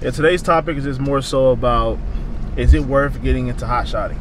Today's topic is just more so about is it worth getting into hot shotting?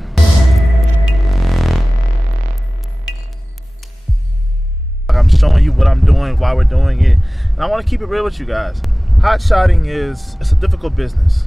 I'm showing you what I'm doing, why we're doing it. And I want to keep it real with you guys. Hot shotting is it's a difficult business.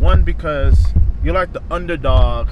One because you're like the underdog.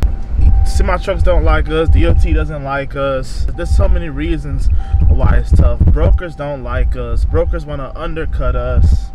Semi trucks don't like us, DOT doesn't like us. There's so many reasons why it's tough. Brokers don't like us. Brokers want to undercut us.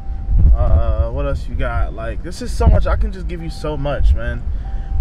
Uh, else you got? Like this is so much. I can just give you so much, man.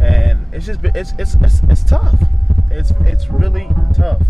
And it's just it's it's it's, it's tough. It's it's really tough.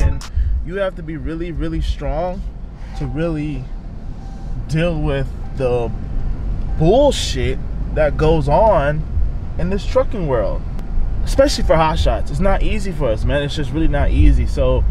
And you have to be really, really strong to really deal with the bullshit that goes on in this trucking world. Especially for hot shots. It's not easy for us, man. It's just really not easy. So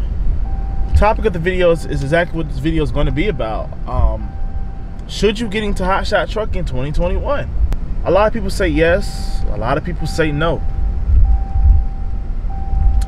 topic of the video is, exactly what this video is going to be about. Um, should you get into hot shot trucking 2021? A lot of people say yes. A lot of people say no.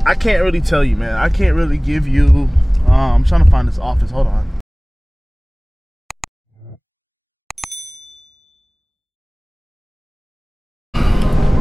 I can't really tell you, man. I can't really give you. Uh, I'm trying to find this office. Hold on.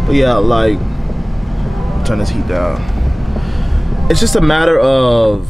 But yeah, like, turn this heat down. It's just a matter of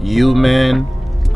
you, man.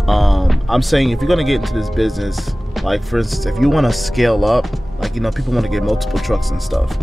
Um, I'm saying if you're gonna get into this business, like for instance, if you want to scale up, like you know, people want to get multiple trucks and stuff.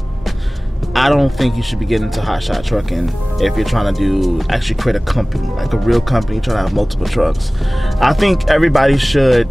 I don't think you should be getting into hotshot trucking if you're trying to do actually create a company, like a real company, trying to have multiple trucks. I think everybody should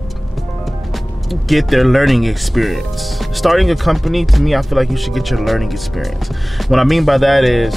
get their learning experience. Starting a company, to me, I feel like you should get your learning experience. What I mean by that is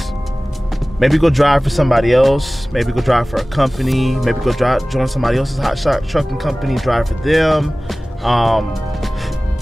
maybe go drive for somebody else, maybe go drive for a company, maybe go drive, join somebody else's hotshot trucking company, drive for them. Um,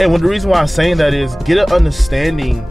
and the reason why I'm saying that is get an understanding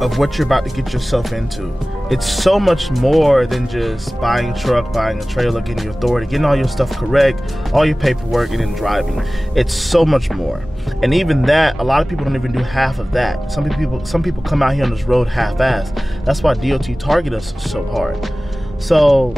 of what you're about to get yourself into. It's so much more than just buying truck, buying a trailer, getting your authority, getting all your stuff correct, all your paperwork, and then driving. It's so much more. And even that, a lot of people don't even do half of that. Some people, some people come out here on this road half-assed. That's why DOT target us so hard. So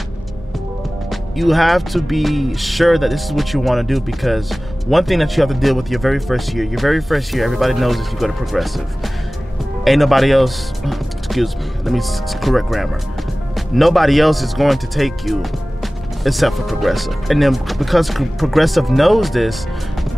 you have to be sure that this is what you want to do because one thing that you have to deal with your very first year, your very first year, everybody knows is you go to progressive ain't nobody else excuse me let me correct grammar nobody else is going to take you except for progressive and then because progressive knows this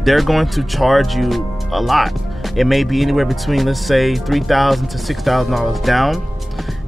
they're going to charge you a lot it may be anywhere between let's say three thousand to six thousand dollars down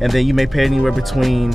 and then you may pay anywhere between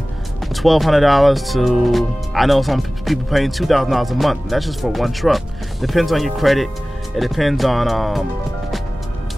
twelve hundred dollars to I know some people paying two thousand dollars a month. That's just for one truck. Depends on your credit. It depends on um,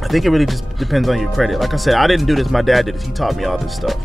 I think it really just depends on your credit. Like I said, I didn't do this. My dad did. He taught me all this stuff.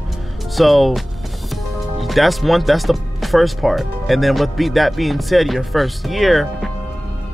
So that's one. That's the first part. And then with be, that being said, your first year,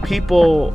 people,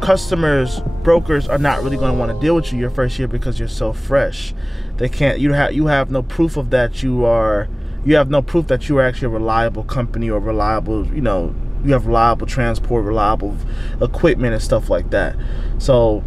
customers, brokers are not really going to want to deal with you your first year because you're so fresh. They can't. You have you have no proof of that. You are. You have no proof that you are actually a reliable company or reliable. You know. You have reliable transport, reliable equipment, and stuff like that. So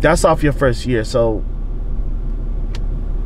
that's off your first year. So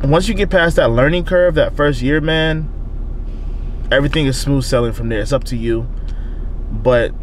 once you get past that learning curve, that first year, man, everything is smooth sailing from there. It's up to you. But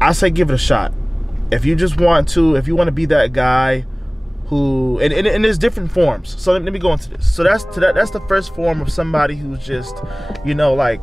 I say give it a shot. If you just want to, if you want to be that guy who, and, and, and there's different forms. So let, let me go into this. So that's to that, that's the first form of somebody who's just, you know, like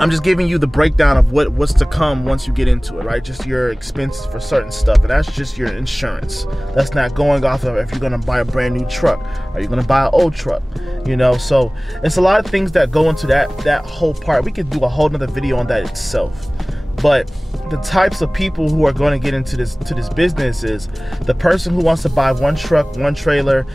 I'm just giving you the breakdown of what what's to come once you get into it, right? Just your expenses for certain stuff, and that's just your insurance. That's not going off of if you're gonna buy a brand new truck or you're gonna buy an old truck, you know. So it's a lot of things that go into that that whole part. We could do a whole nother video on that itself, but the types of people who are going to get into this to this business is the person who wants to buy one truck, one trailer,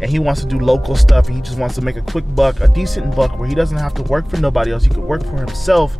and he wants to do local stuff and he just wants to make a quick buck, a decent buck where he doesn't have to work for nobody else, he could work for himself,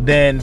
then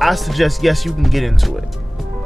I suggest yes, you can get into it.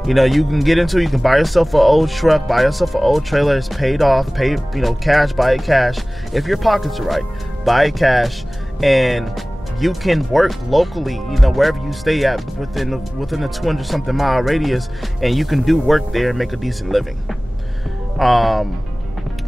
You know, you can get into it, you can buy yourself an old truck, buy yourself an old trailer, it's paid off, pay, you know, cash, buy it cash. If your pockets are right, buy it cash and you can work locally, you know, wherever you stay at within the, within the 200 something mile radius, and you can do work there and make a decent living. Um,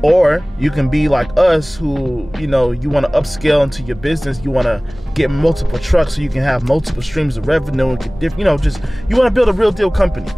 Or you can be like us who, you know, you want to upscale into your business. You want to get multiple trucks so you can have multiple streams of revenue and get you know, just you want to build a real deal company.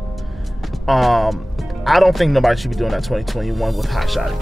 Um, I don't think nobody should be doing that 2021 with hot shotting.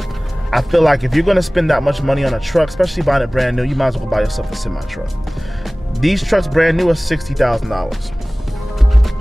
I feel like if you're gonna spend that much money on a truck, especially buying it brand new, you might as well buy yourself a semi truck. These trucks brand new are sixty thousand dollars.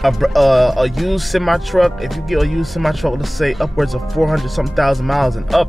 A, uh, a used semi truck, if you get a used semi truck, let's say upwards of four hundred something thousand miles and up,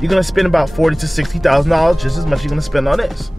you're gonna spend about forty to sixty thousand dollars, just as much you're gonna spend on this.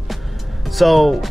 So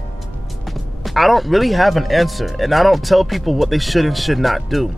I don't really have an answer, and I don't tell people what they should and should not do.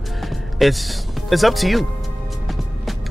It's it's up to you.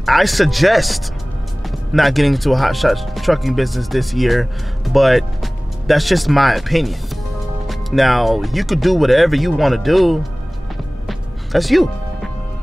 I suggest not getting into a hot shot trucking business this year, but that's just my opinion. Now, you could do whatever you want to do. That's you.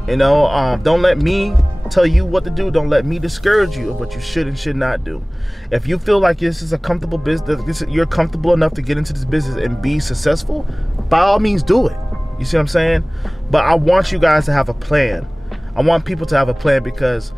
You know, um, don't let me tell you what to do. Don't let me discourage you of what you should and should not do. If you feel like this is a comfortable business, this, you're comfortable enough to get into this business and be successful, by all means do it. You see what I'm saying? But I want you guys to have a plan. I want people to have a plan because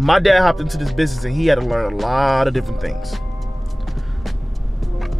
my dad hopped into this business and he had to learn a lot of different things.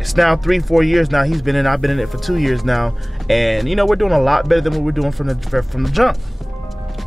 It's now three, four years now. He's been in. I've been in it for two years now, and you know we're doing a lot better than what we're doing from the from the jump.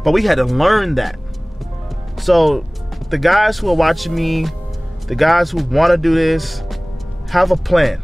But we had to learn that. So the guys who are watching me, the guys who want to do this, have a plan.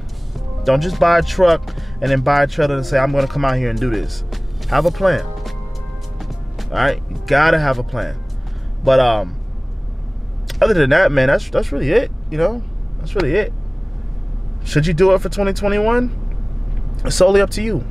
Don't just buy a truck and then buy a trailer and say I'm going to come out here and do this. Have a plan. All right, you gotta have a plan. But um, other than that, man, that's that's really it. You know, that's really it. Should you do it for 2021? It's solely up to you.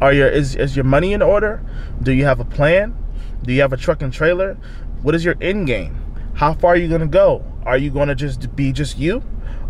Are your is is your money in order? Do you have a plan? Do you have a truck and trailer? What is your end game? How far are you gonna go? Are you gonna just be just you?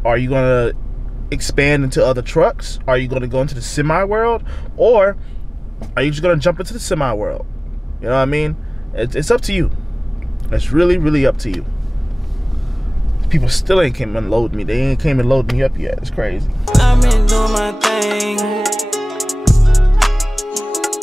Are you gonna expand into other trucks? Are you gonna go into the semi world? Or are you just gonna jump into the semi world? You know what I mean? It's, it's up to you. It's really, really up to you. People still ain't came and load me. They ain't came and load me up yet. It's crazy. I've been doing my thing.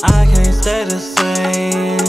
I can't stay the same.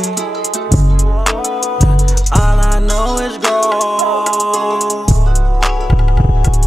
All I know is grow.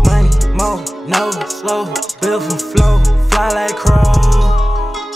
Money, more, no, slow. Built from flow, fly like crow.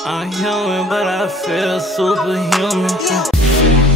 I'm human, but I feel superhuman.